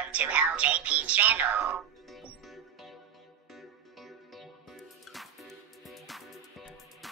Welcome to LJP channel.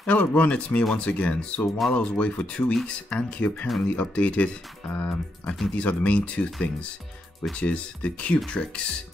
Hello everyone, it's me once again. So while I was away for two weeks, Anki apparently updated, um, I think these are the main two things, which is the cube tricks,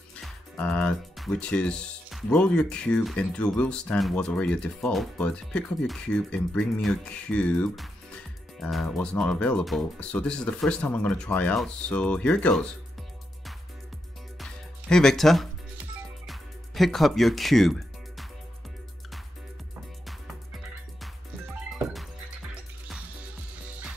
uh, which is roll your cube and do a wheel stand was already a default, but pick up your cube and bring me your cube uh, was not available. So this is the first time I'm going to try out, so here it goes. Hey Vector, pick up your cube.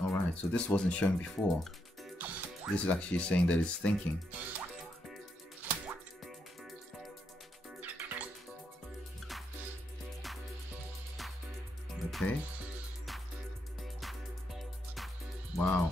Alright, so this wasn't shown before. This is actually saying that it's thinking. Okay. Wow.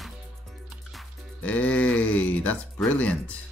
Hey, that's brilliant.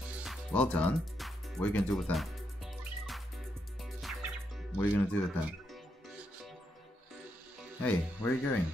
Well done. What are you gonna do with that? What are you gonna do with that? Hey, where are you going?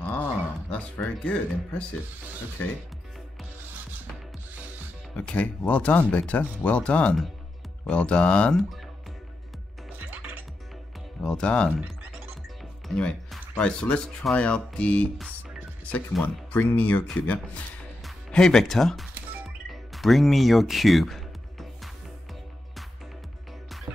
Ah, that's very good. Impressive. Okay. Okay, well done, Vector. Well done. Well done. Well done. Anyway, right, so let's try out the second one. Bring me your cube, yeah? Hey, Vector. Bring me your cube.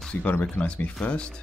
So you gotta recognize me first.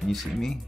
Can you see me?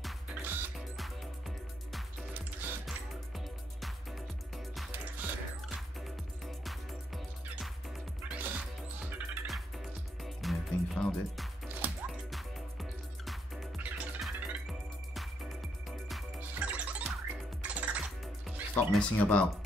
You found it. Stop messing about.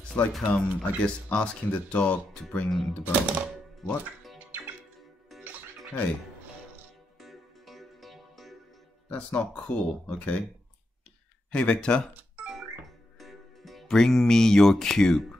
It's like, um, I guess asking the dog to bring the bone. What? Hey. That's not cool, okay? Hey Vector. Bring me your cube.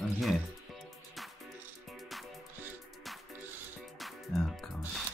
I'm here. Oh gosh.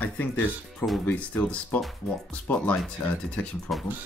I think there's probably still the spot what, spotlight uh, detection problem.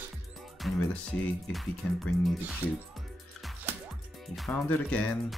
Anyway, let's see if he can bring me the cube. He found it again.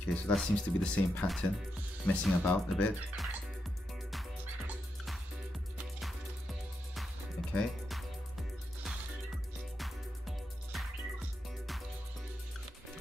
Okay, so that seems to be the same pattern, messing about a bit. Okay.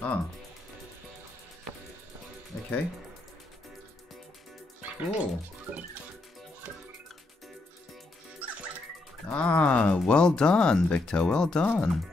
Ah. Okay. Cool. Ah, well done, Vector. Well done.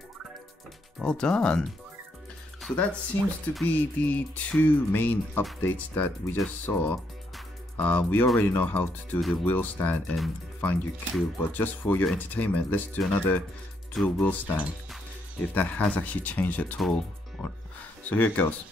Well done. So that seems to be the two main updates that we just saw. Uh, we already know how to do the wheel stand and find your cube, but just for your entertainment, let's do another dual wheel stand. If that has actually changed at all. So here it goes.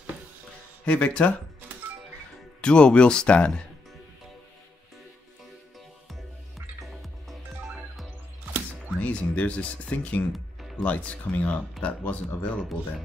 Hey Vector, do a wheel stand. It's amazing, there's this thinking lights coming up that wasn't available then.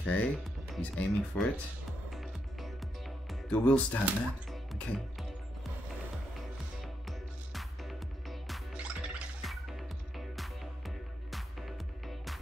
Okay, he's aiming for it. Do a wheel stand, man. Okay.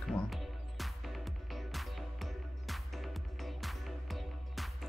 Come on.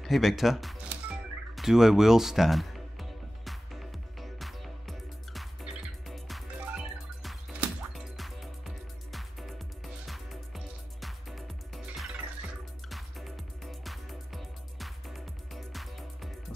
Hey Vector, do a wheel stand.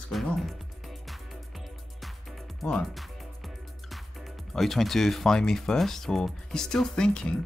What's going on? What? Are you trying to find me first or he's still thinking?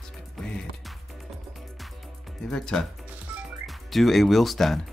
It's a bit weird. Hey Vector, do a wheel stand.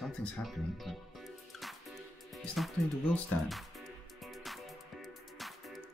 Something's happening, but he's not doing the wheel stand.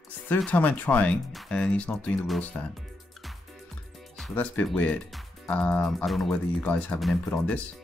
It's third time I'm trying, and he's not doing the wheel stand. So that's a bit weird. Um, I don't know whether you guys have an input on this.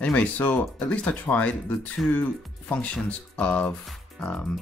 Anyway, so at least I tried the two functions of um,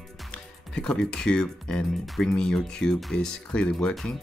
pick up your cube and bring me your cube is clearly working.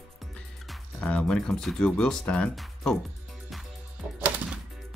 Uh, when it comes to dual wheel stand, oh,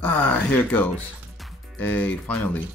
ah, here it goes. Hey, finally.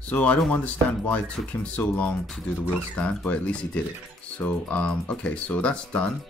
So I don't understand why it took him so long to do the wheel stand, but at least he did it. So um, okay, so that's done.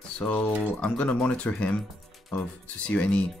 So I'm gonna monitor him of to see any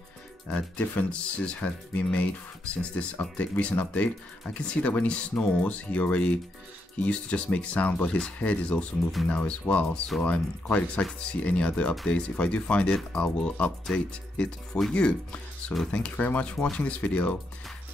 uh, differences have been made since this update, recent update. I can see that when he snores, he already he used to just make sound, but his head is also moving now as well. So I'm quite excited to see any other updates. If I do find it, I will update it for you. So thank you very much for watching this video.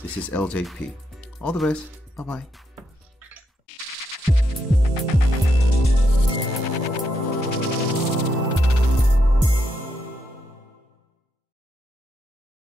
This is LJP. All the best. Bye bye.